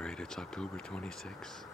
Alright, it's October 26th.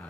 Uh,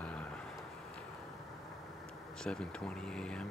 7.20 a.m.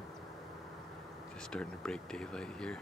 Just starting to break daylight here.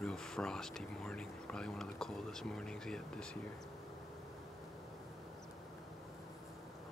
Real frosty morning. Probably one of the coldest mornings yet this year.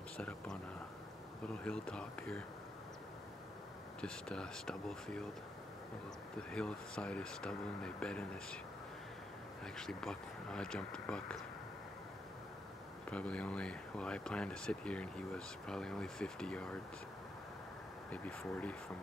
I'm set up on a little hilltop here. Just a stubble field. The hillside is stubble and they bed in this actually buck I jumped the buck. Probably only well I planned to sit here and he was probably only 50 yards maybe 40 from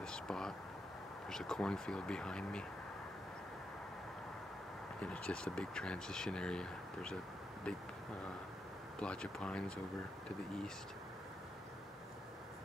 this spot. There's a cornfield behind me. And it's just a big transition area. There's a big uh, blotch of pines over to the east.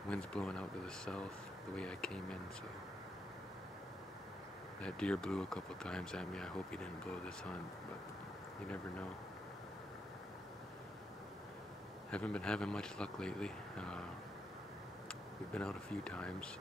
Wind's blowing out to the south the way I came in so that deer blew a couple times at me. I hope he didn't blow this hunt, but you never know. Haven't been having much luck lately. Uh, we've been out a few times.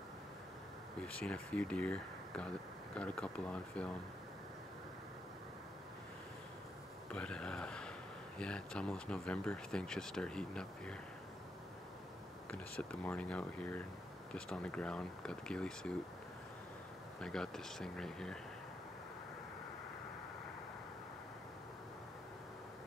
We've seen a few deer. Got got a couple on film. But uh, yeah, it's almost November. Things should start heating up here. Gonna sit the morning out here, just on the ground. Got the ghillie suit. I got this thing right here.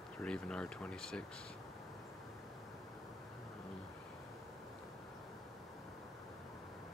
It's Raven R26. Um,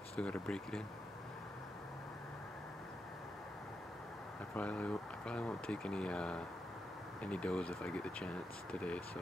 still gotta break it in. I probably I probably won't take any uh, any does if I get the chance today, so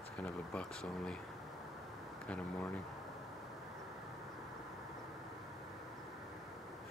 it's kind of a bucks only kind of morning.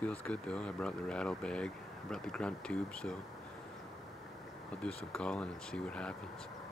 Feels good though. I brought the rattle bag. I brought the grunt tube, so I'll do some calling and see what happens.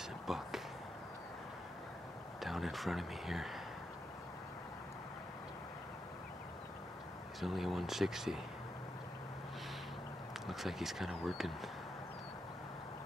Got a buck down in front of me here. He's only a 160. Looks like he's kind of working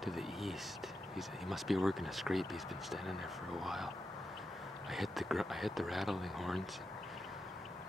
to the east. He's, he must be working a scrape. He's been standing there for a while. I hit the I hit the rattling horns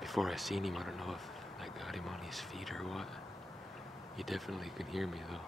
before I seen him. I don't know if I got him on his feet or what. He definitely can hear me though.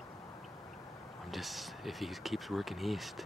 I'm just, if he keeps working east,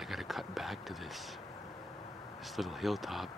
I gotta cut back to this, this little hilltop,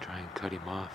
try and cut him off.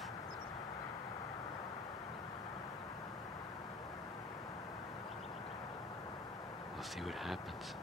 We'll see what happens.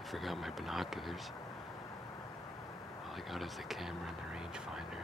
I forgot my binoculars. All I got is the camera and the rangefinder.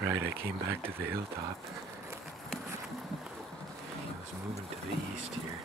Right, I came back to the hilltop. Moving to the east here.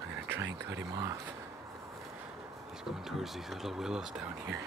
I'm gonna try and cut him off. He's going towards these little willows down here.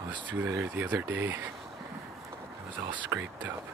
I was through there the other day. It was all scraped up.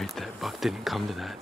Right, that buck didn't come to that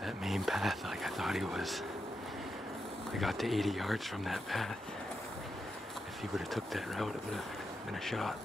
that main path like I thought he was. I got to 80 yards from that path. If he would have took that route, it would have been a shot.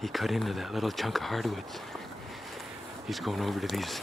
He cut into that little chunk of hardwoods. He's going over to these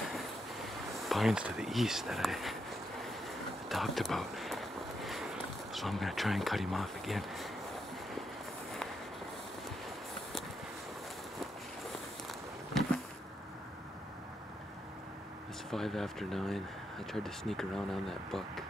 pines to the east that I talked about. So I'm gonna try and cut him off again. Five after nine. I tried to sneak around on that buck.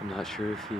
I'm not sure if he.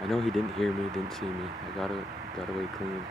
I know he didn't hear me, didn't see me. I got it, got away clean.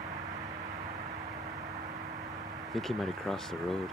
I think he might have crossed the road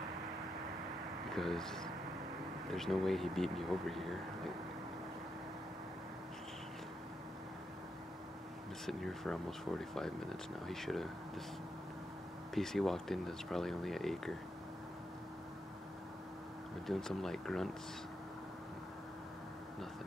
because there's no way he beat me over here. Like, I've been sitting here for almost 45 minutes now. He should have. This piece he walked into is probably only an acre. Doing some light grunts. Nothing.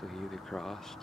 So he either crossed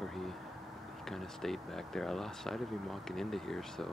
or he he kind of stayed back there. I lost sight of him walking into here, so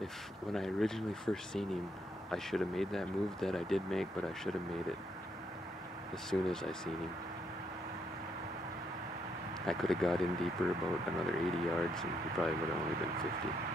if when I originally first seen him, I should have made that move that I did make, but I should have made it as soon as I seen him. I could have got in deeper about another 80 yards and he probably would have only been 50.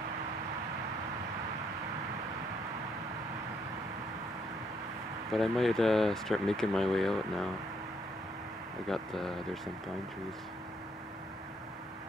But I might uh, start making my way out now. I got the, there's some pine trees.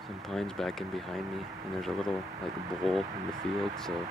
Some pines back in behind me, and there's a little like bowl in the field, so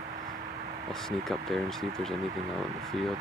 I'll sneak up there and see if there's anything out in the field.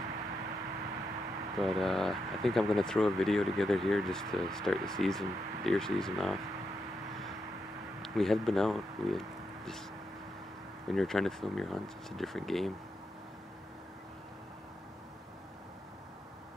But uh, I think I'm gonna throw a video together here just to start the season, deer season off. We have been out. We just when you're trying to film your hunts, it's a different game.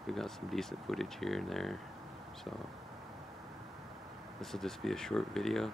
We got some decent footage here and there, so this will just be a short video.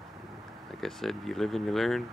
Like I said, you live and you learn.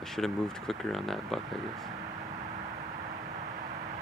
I should have moved quicker on that buck, I guess.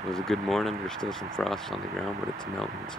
It was a good morning. There's still some frost on the ground, but it's melting, so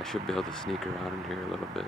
I should be able to sneak around in here a little bit.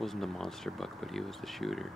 Wasn't a monster buck, but he was the shooter.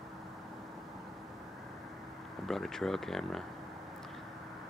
I brought a trail camera.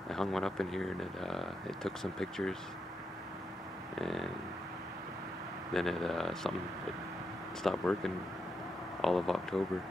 I hung one up in here and it uh, it took some pictures. And then it uh, something it stopped working all of October.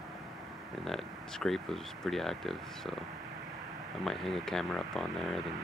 And that scrape was pretty active so I might hang a camera up on there then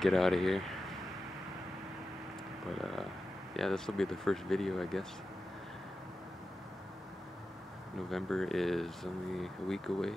get out of here. But uh, yeah this will be the first video I guess November is only a week away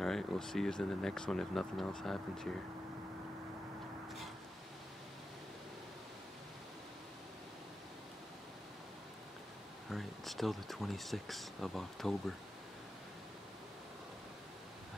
Alright, we'll see you in the next one if nothing else happens here. Alright, it's still the 26th of October.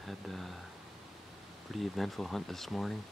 Had a pretty eventful hunt this morning.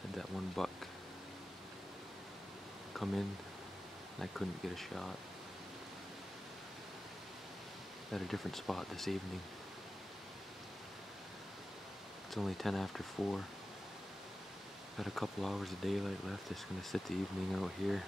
Had that one buck come in, I couldn't get a shot at a different spot this evening. It's only 10 after 4. Got a couple hours of daylight left. Just gonna sit the evening out here.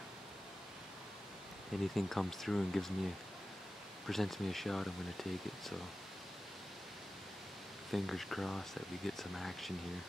Anything comes through and gives me, a, presents me a shot, I'm gonna take it. So, fingers crossed that we get some action here.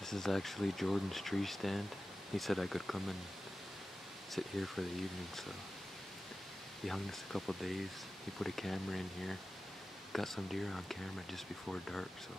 This is actually Jordan's tree stand. He said I could come and sit here for the evening, so. He hung this a couple days. He put a camera in here. Got some deer on camera just before dark, so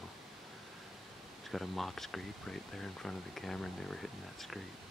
he's got a mock scrape right there in front of the camera and they were hitting that scrape.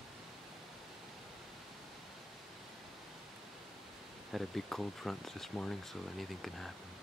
Had a big cold front this morning, so anything can happen.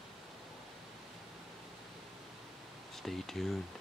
Stay tuned.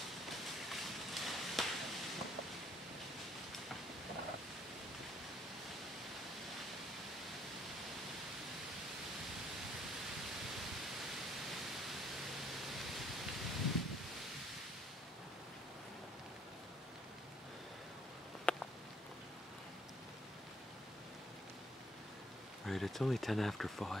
Right, it's only 10 after 5.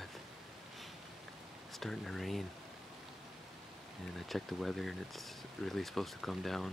It's starting to rain. And I checked the weather and it's really supposed to come down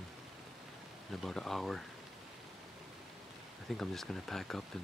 in about an hour. I think I'm just gonna pack up and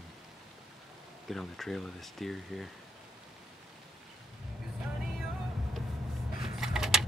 get on the trail of this deer here.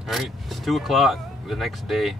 Alright, it's 2 o'clock the next day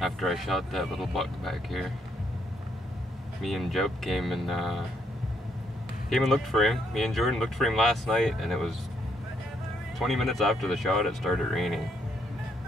after I shot that little buck back here. Me and Jeb came and uh, came and looked for him. Me and Jordan looked for him last night and it was 20 minutes after the shot it started raining.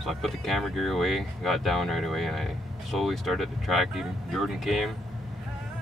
So I put the camera gear away, got down right away and I slowly started to track him. Jordan came.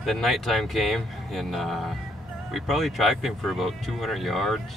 Then nighttime came and uh, we probably tracked him for about 200 yards.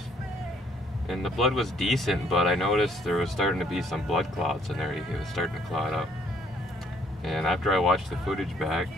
And the blood was decent, but I noticed there was starting to be some blood clots in there. He was starting to clot up. And after I watched the footage back,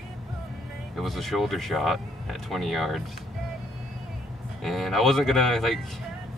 it was a shoulder shot at 20 yards and I wasn't gonna like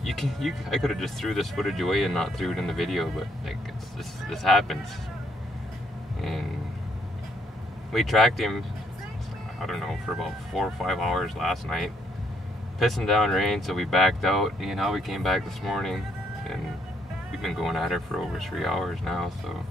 you can you I could have just threw this footage away and not threw it in the video but like this this happens. And we tracked him I don't know for about four or five hours last night. Pissing down rain so we backed out you know we came back this morning. And we've been going at it for over three hours now so.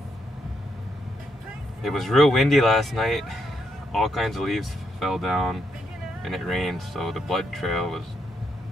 It was real windy last night. All kinds of leaves fell down and it rained so the blood trail was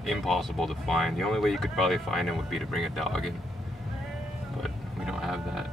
impossible to find. The only way you could probably find him would be to bring a dog in. But we don't have that.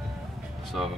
So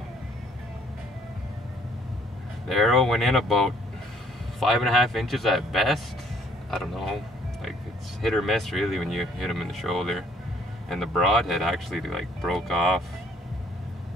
the arrow went in about five and a half inches at best. I don't know. Like it's hit or miss really when you hit him in the shoulder. And the broadhead actually like broke off.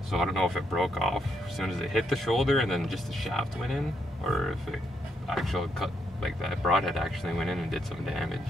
So I don't know if it broke off as soon as it hit the shoulder and then just the shaft went in or if it actually cut like that broadhead actually went in and did some damage.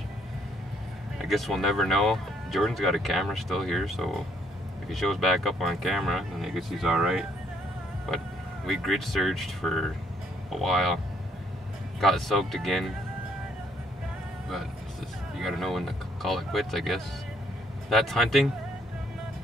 I guess we'll never know. Jordan's got a camera still here, so if he shows back up on camera, then I guess he's alright. But we grid searched for a while. Got soaked again. But just, you gotta know when to call it quits, I guess. That's hunting.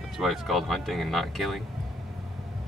That's why it's called hunting and not killing.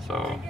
So,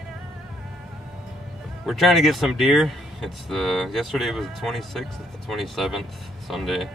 we're trying to get some deer. It's the, yesterday was the 26th, it's the 27th, Sunday.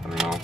I don't know.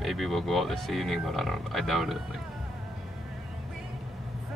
Maybe we'll go out this evening, but I don't. I doubt it. Like,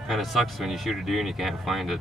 kind of sucks when you shoot a deer and you can't find it,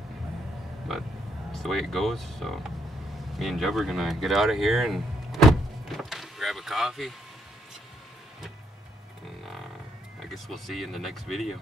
but it's the way it goes. So, me and Jeb are gonna get out of here and grab a coffee, and uh, I guess we'll see you in the next video.